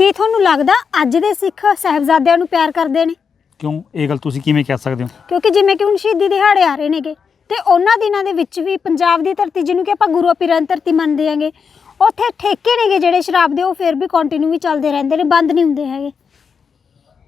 ਕੀ ਤੁਹਾਨੂੰ ਲੱਗਦਾ ਅੱਜ ਦੇ ਸਿੱਖ ਸਾਹਿਬਜ਼ਾਦਿਆਂ ਨੂੰ ਪਿਆਰ ਕਰਦੇ ਨੇ? ਕਿਉਂ? ਇਹ ਗੱਲ ਤੁਸੀਂ ਕਿਵੇਂ ਕਹਿ ਸਕਦੇ ਹੋ? ਕਿਉਂਕਿ ਜਿਵੇਂ ਕਿ ਹੁਣ ਸ਼ਹੀਦੀ ਦਿਹਾੜੇ ਆ ਰਹੇ ਨੇਗੇ ਤੇ ਉਹਨਾਂ ਦਿਨਾਂ ਦੇ ਵਿੱਚ ਵੀ ਪੰਜਾਬ ਦੀ ਧਰਤੀ ਜਿਹਨੂੰ ਕਿ ਆਪਾਂ ਗੁਰੂ ਪੀਰਾਂ ਦੀ ਧਰਤੀ ਮੰਨਦੇ ਆਂਗੇ ਉੱਥੇ ਠੇਕੇ ਨੇਗੇ ਜਿਹੜੇ ਸ਼ਰਾਬ ਦੇ ਉਹ ਫਿਰ ਵੀ ਕੰਟੀਨਿਊ ਵੀ ਚੱਲਦੇ ਰਹਿੰਦੇ ਨੇ ਬੰਦ ਨਹੀਂ ਹੁੰਦੇ ਹੈਗੇ।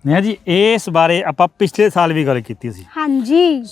ਨੇਹਾ ਜੀ ਇਸ ਬਾਰੇ ਆਪਾਂ ਪਿਛਲੇ ਸਾਲ ਵੀ ਗੱਲ ਕੀਤੀ ਸੀ। ਹਾਂਜੀ।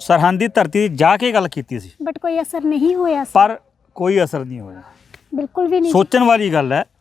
ਸਰਹੰਦੀ ਧਰਤੀ ਤੇ ਜਾ ਕੇ ਗੱਲ ਕੀਤੀ ਸੀ। ਬਟ ਕੋਈ ਅਸਰ ਨਹੀਂ ਹੋਇਆ ਸੀ। ਪਰ ਕੋਈ ਅਸਰ ਨਹੀਂ ਹੋਇਆ। ਬਿਲਕੁਲ ਵੀ ਨਹੀਂ। ਸੋਚਣ ਵਾਲੀ ਗੱਲ ਹੈ ਹੂੰ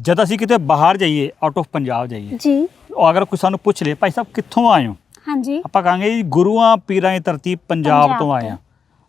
ਜਦ ਅਸੀਂ ਕਿਤੇ ਬਾਹਰ ਜਾਈਏ ਆਊਟ ਆਫ ਪੰਜਾਬ ਜਾਈਏ ਜੀ। ਉਹ ਅਗਰ ਕੋਈ ਸਾਨੂੰ ਪੁੱਛ ਲੇ ਭਾਈ ਸਾਹਿਬ ਕਿੱਥੋਂ ਆਏ ਹੋ? ਹਾਂਜੀ। ਆਪਾਂ ਕਹਾਂਗੇ ਜੀ ਗੁਰੂਆਂ ਪੀਰਾਂ ਦੀ ਧਰਤੀ ਪੰਜਾਬ ਤੋਂ ਆਏ ਆ।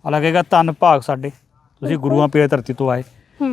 ਲੱਗੇਗਾ ਧੰਨ ਭਾਗ ਸਾਡੇ ਤੁਸੀਂ ਗੁਰੂਆਂ ਪੀਰਾਂ ਦੀ ਧਰਤੀ ਤੋਂ ਆਏ।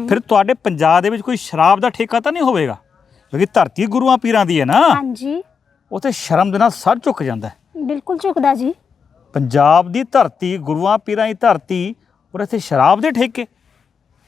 ਫਿਰ ਤੁਹਾਡੇ ਪੰਜਾਬ ਦੇ ਵਿੱਚ ਕੋਈ ਸ਼ਰਾਬ ਦਾ ਠੇਕਾ ਤਾਂ ਨਹੀਂ ਹੋਵੇਗਾ? ਕਿਉਂਕਿ ਧਰਤੀ ਗੁਰੂਆਂ ਪੀਰਾਂ ਦੀ ਹੈ ਨਾ। ਹਾਂਜੀ। ਉੱਥੇ ਸ਼ਰਮ ਦੇ ਨਾਲ ਸਰ ਝੁਕ ਜਾਂਦਾ ਬਿਲਕੁਲ ਝੁਕਦਾ ਜੀ। ਪੰਜਾਬ ਦੀ ਧਰਤੀ ਗੁਰੂਆਂ ਪੀਰਾਂ ਦੀ ਧਰਤੀ ਔਰ ਇੱਥੇ ਸ਼ਰਾਬ ਦੇ ਠੇਕੇ।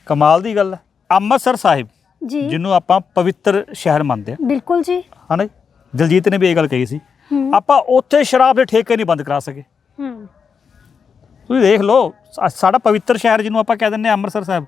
ਕਮਾਲ ਦੀ ਗੱਲ ਹੈ। ਅੰਮ੍ਰਿਤਸਰ ਸਾਹਿਬ। ਜੀ। ਜਿਹਨੂੰ ਆਪਾਂ ਪਵਿੱਤਰ ਸ਼ਹਿਰ ਮੰਨਦੇ ਆ। ਬਿਲਕੁਲ ਜੀ। ਹਨਾ? ਦਲਜੀਤ ਨੇ ਵੀ ਇਹ ਗੱਲ ਕਹੀ ਸੀ। ਆਪਾਂ ਉੱਥੇ ਸ਼ਰਾਬ ਦੇ ਠੇਕੇ ਨਹੀਂ ਬੰਦ ਕਰਾ ਸਕੇ। ਹੂੰ। ਤੁਸੀਂ ਦੇਖ ਲਓ ਸਾਡਾ ਪਵਿੱਤਰ ਸ਼ਹਿਰ ਜਿਹਨੂੰ ਆਪਾਂ ਕਹਿ ਹਾਂ ਅੰਮ੍ਰਿਤਸਰ ਸਾਹਿਬ।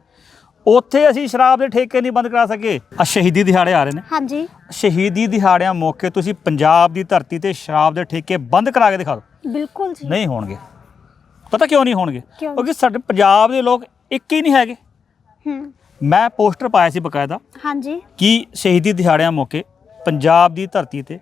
ਉੱਥੇ ਅਸੀਂ ਸ਼ਰਾਬ ਦੇ ਠੇਕੇ ਨਹੀਂ ਬੰਦ ਕਰਾ ਸਕੇ। ਆ ਸ਼ਹੀਦੀ ਦਿਹਾੜੇ ਆ ਰਹੇ ਨੇ। ਹਾਂਜੀ। ਸ਼ਹੀਦੀ ਦਿਹਾੜਿਆਂ ਮੌਕੇ ਤੁਸੀਂ ਪੰਜਾਬ ਦੀ ਧਰਤੀ ਤੇ ਸ਼ਰਾਬ ਦੇ ਠੇਕੇ ਬੰਦ ਕਰਾ ਕੇ ਦਿਖਾ ਦਿਓ। ਬਿਲਕੁਲ ਜੀ। ਨਹੀਂ ਹੋਣਗੇ। ਪਤਾ ਕਿਉਂ ਨਹੀਂ ਹੋਣਗੇ? ਕਿਉਂ? ਕਿਉਂਕਿ ਸਾਡੇ ਪੰਜਾਬ ਦੇ ਲੋਕ ਇੱਕ ਹੀ ਨਹੀਂ ਹੈਗੇ। ਹੂੰ। ਮੈਂ ਪੋਸਟਰ ਪਾਇਆ ਸੀ ਬਕਾਇਦਾ ਹਾਂਜੀ। ਕਿ ਸ਼ਹੀਦੀ ਦਿਹਾੜਿਆਂ ਮੌਕੇ ਪੰਜਾਬ ਦੀ ਧਰਤੀ ਤੇ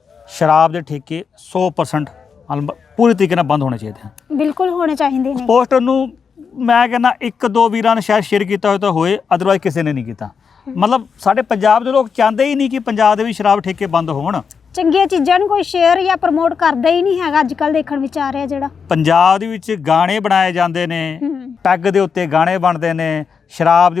ਸ਼ਰਾਬ ਦੇ ਠੇਕੇ 100% ਅਲਮ- ਪੂਰੀ ਤਰੀਕੇ ਨਾਲ ਬੰਦ ਹੋਣੇ ਚਾਹੀਦੇ ਹਨ। ਬਿਲਕੁਲ ਹੋਣੇ ਚਾਹੀਦੇ ਨੇ। ਪੋਸਟਰ ਨੂੰ ਮੈਂ ਕਹਿੰਦਾ ਇੱਕ ਦੋ ਵੀਰਾਂ ਨੇ ਸ਼ਾਇਦ ਸ਼ੇਅਰ ਕੀਤਾ ਹੋਇਆ ਤਾਂ ਹੋਏ ਅਦਰਵਾਈਜ਼ ਕਿਸੇ ਨੇ ਨਹੀਂ ਕੀਤਾ। ਮਤਲਬ ਸਾਡੇ ਪੰਜਾਬ ਦੇ ਲੋਕ ਚਾਹੁੰਦੇ ਹੀ ਨਹੀਂ ਕਿ ਪੰਜਾਬ ਦੇ ਵੀ ਸ਼ਰਾਬ ਠੇਕੇ ਬੰਦ ਹੋਣ। ਚੰਗੀਆਂ ਚੀਜ਼ਾਂ ਨੂੰ ਕੋਈ ਸ਼ੇਅਰ ਜਾਂ ਪ੍ਰਮੋਟ ਕਰਦਾ ਹੀ ਨਹੀਂ ਹੈਗਾ ਅੱਜ ਕੱਲ ਦੇਖਣ ਵਿੱਚ ਆ ਰਿਹਾ ਜਿਹੜਾ। ਪੰਜਾਬ ਦੇ ਵਿੱਚ ਗਾਣੇ ਬਣਾਏ ਜਾਂਦੇ ਨੇ ਪੈਗ ਦੇ ਉੱਤੇ ਗਾਣੇ ਬਣਦੇ ਨੇ ਸ਼ਰਾਬ ਦੇ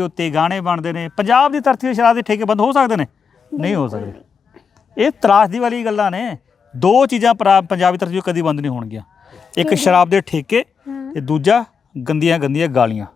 ਉੱਤੇ ਗਾਣੇ ਬਣਦੇ ਨੇ ਪੰਜਾਬ ਦੀ ਧਰਤੀ ਤੇ ਸ਼ਰਾਬ ਦੇ ਠੇਕੇ ਬੰਦ ਹੋ ਸਕਦੇ ਨੇ? ਨਹੀਂ ਹੋ ਸਕਦੇ। ਇਹ ਤਰਾਸਦੀ ਵਾਲੀ ਗੱਲਾਂ ਨੇ। ਦੋ ਚੀਜ਼ਾਂ ਪੰਜਾਬ ਧਰਤੀ 'ਤੇ ਕਦੀ ਬੰਦ ਨਹੀਂ ਹੋਣਗੀਆਂ। ਇੱਕ ਸ਼ਰਾਬ ਦੇ ਠੇਕੇ ਤੇ ਦੂਜਾ ਗੰਦੀਆਂ ਗੰਦੀਆਂ ਗਾਲੀਆਂ।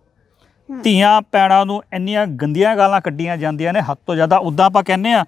ਧੀਆਂ ਪੈਣਾਂ ਨੂੰ ਇੰਨੀਆਂ ਗੰਦੀਆਂ ਗਾਲਾਂ ਕੱਢੀਆਂ ਜਾਂਦੀਆਂ ਨੇ ਹੱਦ ਤੋਂ ਜ਼ਿਆਦਾ ਉਦਾਂ ਆਪਾਂ ਕਹਿੰਦੇ ਆ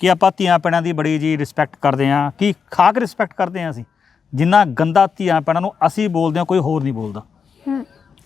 ਕਿ ਆਪਾਂ ਧੀਆਂ ਪੈਣਾਂ ਦੀ ਬੜੀ ਜੀ ਰਿਸਪੈਕਟ ਕਰਦੇ ਆ ਕੀ ਖਾਕ ਰਿਸਪੈਕਟ ਕਰਦੇ ਆ ਅਸੀਂ? ਜਿੰਨਾ ਗੰਦਾ ਧੀਆਂ ਪੈਣਾਂ ਨੂੰ ਅਸੀਂ ਬੋਲਦੇ ਆ ਕੋਈ ਹੋਰ ਨਹੀਂ ਬੋਲਦਾ।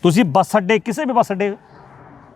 ਤੁਸੀਂ ਬੱਸ ਅੱਡੇ ਕਿਸੇ ਵੀ ਬੱਸ ਅੱਡੇ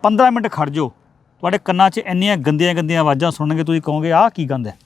15 ਮਿੰਟ ਖੜ ਜਾਓ। ਤੁਹਾਡੇ ਕੰਨਾਂ 'ਚ ਇੰਨੀਆਂ ਗੰਦੀਆਂ ਗੰਦੀਆਂ ਆਵਾਜ਼ਾਂ ਸੁਣਨਗੇ ਤੁਸੀਂ ਕਹੋਗੇ ਆਹ ਕੀ ਗੰਦ ਹੈ?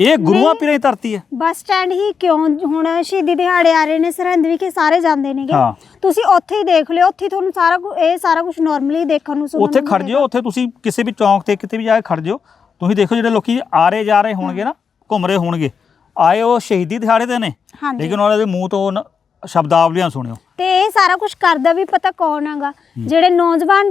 ਇਹ ਗੁਰੂਆਂ। ਪੀਰਾਂ ਦੀ ਧਰਤੀ ਹੈ। ਬੱਸ ਸਟੈਂਡ ਹੀ ਕਿਉਂ? ਹੁਣ ਸ਼ਹੀਦੀ ਦਿਹਾੜੇ ਆ ਰਹੇ ਨੇ ਸਰਹੰਦ ਵਿਖੇ ਸਾਰੇ ਜਾਂਦੇ ਨੇਗੇ। ਹਾਂ। ਤੁਸੀਂ ਉੱਥੇ ਹੀ ਦੇਖ ਲਿਓ ਉੱਥੇ ਹੀ ਤੁਹਾਨੂੰ ਸਾਰਾ ਕੁ- ਇਹ ਸਾਰਾ ਕੁਝ ਨਾਰਮਲੀ ਦੇਖਣ ਨੂੰ ਸੁਣਨ ਉੱਥੇ ਨੂੰ ਖੜ ਮਿਲੇਗਾ। ਜਿਓ ਉੱਥੇ ਤੁਸੀਂ ਕਿਸੇ ਵੀ ਚੌਂਕ ਤੇ ਕਿਤੇ ਵੀ ਜਾ ਕੇ ਖੜ ਜਿਓ। ਤੁਸੀਂ ਦੇਖੋ ਜਿਹੜੇ ਲੋਕੀ ਆ ਰਹੇ ਜਾ ਰਹੇ ਹੋਣਗੇ ਨਾ ਘੁੰਮ ਰਹੇ ਹੋਣਗੇ। ਆਏ ਉਹ ਸ਼ਹੀਦੀ ਦਿਹਾੜੇ ਤੇ ਨੇ। ਹਾਂਜੀ। ਲੇਕਿਨ ਉਹਨਾਂ ਦੇ ਮੂੰਹ ਤੋਂ ਨ- ਸ਼ਬਦਾਵਲੀਆਂ ਸੁਣਿਓ। ਤੇ ਇਹ ਸਾਰਾ ਕੁਝ ਕਰਦਾ ਵੀ ਪਤਾ ਕੌਣ ਹੈਗਾ। ਜਿਹੜੇ ਨੌਜਵਾਨ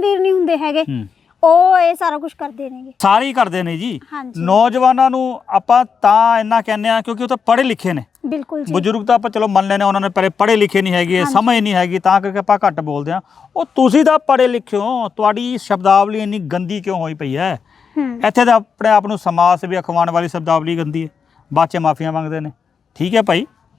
ਵੀਰ ਨਹੀਂ ਹੁੰਦੇ ਹੈਗੇ ਹੂੰ। ਉਹ ਇਹ ਸਾਰਾ ਕੁਝ ਕਰਦੇ ਨੇਗੇ। ਸਾਰੇ ਹੀ ਕਰਦੇ ਨੇ ਜੀ। ਹਾਂਜੀ। ਨੌਜਵਾਨਾਂ ਨੂੰ ਆਪਾਂ ਤਾਂ ਇੰਨਾ ਕਹਿੰਦੇ ਆ ਕਿਉਂਕਿ ਉਹ ਤਾਂ ਪੜ੍ਹੇ ਲਿਖੇ ਨੇ। ਬਿਲਕੁਲ ਜੀ। ਬਜ਼ੁਰਗ ਤਾਂ ਆਪਾਂ ਚਲੋ ਮੰਨ ਲੈਨੇ ਉਹਨਾਂ ਨੇ ਪਰੇ ਪੜ੍ਹੇ ਲਿਖੇ ਨਹੀਂ ਹੈਗੇ ਹਾਂਜੀ। ਸਮਝ ਨਹੀਂ ਹੈਗੀ ਤਾਂ ਕਰਕੇ ਆਪਾਂ ਘੱਟ ਬੋਲਦੇ ਆ ਉਹ ਤੁਸੀਂ ਤਾਂ ਪੜ੍ਹੇ ਲਿਖੇ ਹੋ ਤੁਹਾਡੀ ਸ਼ਬਦਾਵਲੀ ਇੰਨੀ ਗੰਦੀ ਕਿਉਂ ਹੋਈ ਪਈ ਹੈ? ਹੂੰ। ਇੱਥੇ ਤਾਂ ਆਪਣੇ ਆਪ ਨੂੰ ਸਮਾਜ ਸੇਵੀ ਅਖਵਾਉਣ ਵਾਲੀ ਸ਼ਬਦਾਵਲੀ ਗੰਦੀ ਹੈ। ਬਾਅਦ 'ਚ ਮਾਫੀਆਂ ਮੰਗਦੇ ਨੇ। ਠੀਕ ਹੈ ਭਾਈ।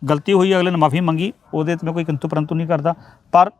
ਗਲਤੀ ਹੋਈ ਅਗਲੇ ਨੇ ਮਾਫੀ ਮੰਗੀ ਉਹਦੇ ਤੇ ਮੈਂ ਕੋਈ ਕਿੰਤੂ ਪਰੰਤੂ ਨਹੀਂ ਕਰਦਾ। ਪਰ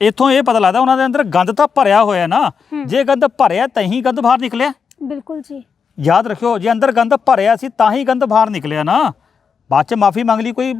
ਇਥੋਂ ਇਹ ਪਤਾ ਲੱਗਦਾ ਉਹਨਾਂ ਦੇ ਅੰਦਰ ਗੰਦ ਤਾਂ ਭਰਿਆ ਹੋਇਆ ਨਾ। ਜੇ ਗੰਦ ਭਰਿਆ ਤਾਂ ਹੀ ਗੰਦ ਬਾਹਰ ਨਿਕਲਿਆ। ਬਿਲਕੁਲ ਜੀ। ਯਾਦ ਰੱਖਿਓ ਜੇ ਅੰਦਰ ਗੰਦ ਭਰਿਆ ਸੀ ਤਾਂ ਹੀ ਗੰਦ ਬਾਹਰ ਨਿਕਲਿਆ ਨਾ। ਬਾਅਦ ਚ ਮਾਫੀ ਮੰਗ ਲਈ ਕੋਈ।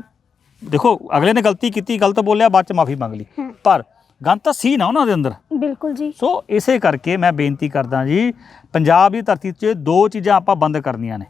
ਦੇਖੋ ਅਗਲੇ ਨੇ ਗਲਤੀ ਕੀਤੀ ਗਲਤ ਬੋਲਿਆ ਬਾਅਦ ਚ ਮਾਫੀ ਮੰਗ ਲਈ। ਪਰ ਗੰਦ ਤਾਂ ਸੀ ਨਾ ਉਹਨਾਂ ਦੇ ਅੰਦਰ। ਬਿਲਕੁਲ ਜੀ। ਸੋ ਇਸੇ ਕਰਕੇ ਮੈਂ ਬੇਨਤੀ ਕਰਦਾ ਜੀ ਪੰਜਾਬ ਦੀ ਧਰਤੀ 'ਚ ਦੋ ਚੀਜ਼ਾਂ ਆਪਾਂ ਬੰਦ ਕਰਨੀਆਂ ਨੇ।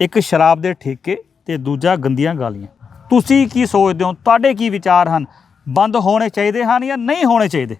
ਇੱਕ ਸ਼ਰਾਬ ਦੇ ਠੇਕੇ ਤੇ ਦੂਜਾ ਗੰਦੀਆਂ ਗਾਲੀਆਂ। ਤੁਸੀਂ ਕੀ ਸੋਚਦੇ ਹੋ? ਤੁਹਾਡੇ ਕੀ ਵਿਚਾਰ ਹਨ? ਬੰਦ ਹੋਣੇ ਚਾਹੀਦੇ ਹਨ ਜਾਂ ਨਹੀਂ ਹੋਣੇ ਚਾਹੀਦੇ?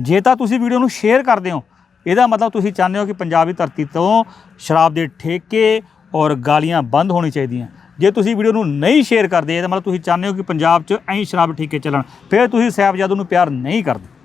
ਜੇ ਤਾਂ ਤੁਸੀਂ ਵੀਡੀਓ ਨੂੰ ਸ਼ੇਅਰ ਕਰਦੇ ਹੋ ਇਹਦਾ ਮਤਲਬ ਤੁਸੀਂ ਚਾਹੁੰਦੇ ਹੋ ਕਿ ਪੰਜਾਬ ਧਰਤੀ ਤੋਂ ਸ਼ਰਾਬ ਦੇ ਠੇਕੇ ਔਰ ਗਾਲੀਆਂ ਬੰਦ ਹੋਣੀ ਚਾਹੀਦੀਆਂ। ਜੇ ਤੁਸੀਂ ਵੀਡੀਓ ਨੂੰ ਨਹੀਂ ਸ਼ੇਅਰ ਕਰਦੇ ਇਹਦਾ ਮਤਲਬ ਤੁਸੀਂ ਚਾਹੁੰਦੇ ਹੋ ਕਿ ਪੰਜਾਬ 'ਚ ਐਂ ਸ਼ਰਾਬ ਠੇਕੇ ਚੱਲਣ। ਫਿਰ ਤੁਸੀਂ ਸਾਹਿਬਜ਼ਾਦੇ ਨੂੰ ਪਿਆਰ ਨਹੀਂ ਕਰਦੇ।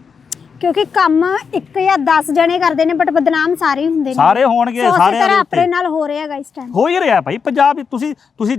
ਕਿਉਂਕਿ ਕੰਮ ਇੱਕ ਜਾਂ 10 ਜਣੇ ਕਰਦੇ ਨੇ ਬਟ ਬਦਨਾਮ ਸਾਰੇ ਹੀ ਹੁੰਦੇ ਨੇ। ਸਾਰੇ ਹੋਣਗੇ ਸੋ ਉਸੇ ਸਾਰਿਆਂ ਦੇ ਤਰ੍ਹਾਂ ਆਪਣੇ ਨਾਲ ਹੋ ਰਿਹਾ ਹੈਗਾ ਇਸ ਟਾਈਮ ਹੋ ਹੀ ਰਿਹਾ ਭਾਈ ਪੰਜਾਬ ਵਿੱਚ ਤੁਸੀਂ ਤੁਸੀਂ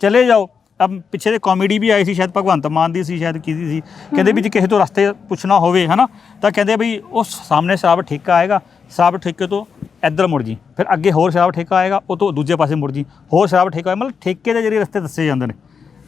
ਚਲੇ ਜਾਓ। ਅਬ ਪਿੱਛੇ ਦੇ ਕਾਮੇਡੀ ਵੀ ਆਈ ਸੀ ਸ਼ਾਇਦ ਭਗਵੰਤ ਮਾਨ ਦੀ ਸੀ ਸ਼ਾਇਦ ਕਿਹਦੀ ਸੀ। ਕਹਿੰਦੇ ਵੀ ਜੇ ਕਿਸੇ ਤੋਂ ਰਸਤੇ ਪੁੱਛਣਾ ਹੋਵੇ ਹਨਾ ਤਾਂ ਕਹਿੰਦੇ ਵੀ ਉਹ ਸਾਹਮਣੇ ਸ਼ਰਾਬ ਠੇਕਾ ਆਏਗਾ। ਸ਼ਰਾਬ ਠੇਕੇ ਤੋਂ ਇੱਧਰ ਮੁੜ ਜੀ ਫਿਰ ਅੱਗੇ ਹੋਰ ਸ਼ਰਾਬ ਠੇਕਾ ਆਏਗਾ ਉਹ ਤੋਂ ਦੂਜੇ ਪਾਸੇ ਮੁੜ ਜੀ। ਹੋਰ ਸ਼ਰਾਬ ਠੇਕਾ ਮਤਲਬ ਠੇਕੇ ਦੇ ਜਿਹੜੇ ਰਸਤੇ ਦੱਸੇ ਜਾਂਦੇ ਨੇ।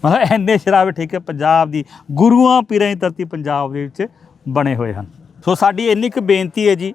ਮਤਲਬ ਐਨੇ ਸ਼ਰਾਬ ਠੇਕੇ ਪੰਜਾਬ ਦੀ ਗੁਰੂਆਂ ਪੀਰਾਂ ਦੀ ਧਰਤੀ ਪੰਜਾਬ ਦੇ ਵਿੱਚ ਬਣੇ ਹੋਏ ਹਨ। ਸੋ ਸਾਡੀ ਇੰਨੀ ਕੁ ਬੇਨਤੀ ਹੈ ਜੀ।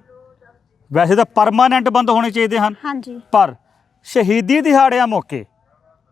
ਵੈਸੇ ਤਾਂ ਪਰਮਾਨੈਂਟ ਬੰਦ ਹੋਣੇ ਚਾਹੀਦੇ ਹਨ। ਹਾਂਜੀ। ਪਰ ਸ਼ਹੀਦੀ ਦਿਹਾੜਿਆਂ ਮੌਕੇ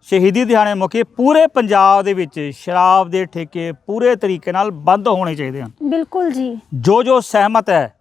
ਸ਼ਹੀਦੀ ਦਿਹਾੜਿਆਂ ਮੌਕੇ ਪੂਰੇ ਪੰਜਾਬ ਦੇ ਵਿੱਚ ਸ਼ਰਾਬ ਦੇ ਠੇਕੇ ਪੂਰੇ ਤਰੀਕੇ ਨਾਲ ਬੰਦ ਹੋਣੇ ਚਾਹੀਦੇ ਹਨ। ਬਿਲਕੁਲ ਜੀ। ਜੋ ਜੋ ਸਹਿਮਤ ਹੈ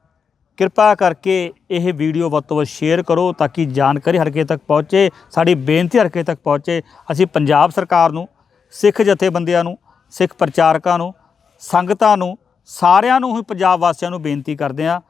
ਕਿਰਪਾ ਕਰਕੇ ਇਹ ਵੀਡੀਓ ਵੱਧ ਤੋਂ ਵੱਧ ਸ਼ੇਅਰ ਕਰੋ ਤਾਂ ਕਿ ਜਾਣਕਾਰੀ ਹਰ ਕਿਸੇ ਤੱਕ ਪਹੁੰਚੇ ਸਾਡੀ ਬੇਨਤੀ ਹਰ ਕਿਸੇ ਤੱਕ ਪਹੁੰਚੇ। ਅਸੀਂ ਪੰਜਾਬ ਸਰਕਾਰ ਨੂੰ ਸਿੱਖ ਜਥੇਬੰਦੀਆਂ ਨੂੰ ਸਿੱਖ ਪ੍ਰਚਾਰਕਾਂ ਨੂੰ ਸੰਗਤਾਂ ਨੂੰ ਸਾਰਿਆਂ ਨੂੰ ਹੀ ਪੰਜਾਬ ਵਾਸੀਆਂ ਨੂੰ ਬੇਨਤੀ ਕਰਦੇ ਹਾਂ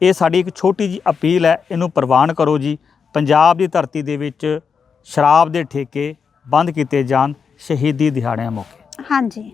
ਇਹ ਸਾਡੀ ਇੱਕ ਛੋਟੀ ਜੀ ਅਪੀਲ ਹੈ ਇਹਨੂੰ ਪ੍ਰਵਾਨ ਕਰੋ ਜੀ। ਪੰਜਾਬ ਦੀ ਧਰਤੀ ਦੇ ਵਿੱਚ ਸ਼ਰਾਬ ਦੇ ਠੇਕੇ ਬੰਦ ਕੀਤੇ ਜਾਣ ਸ਼ਹੀਦੀ ਦਿਹਾੜਿਆਂ ਮੌਕੇ। ਹਾਂਜੀ।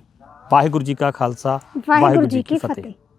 ਵਾਹਿਗੁਰੂ ਜੀ ਕਾ ਖਾਲਸਾ ਵਾਹਿਗੁਰੂ ਜੀ ਕੀ ਫਤਿਹ।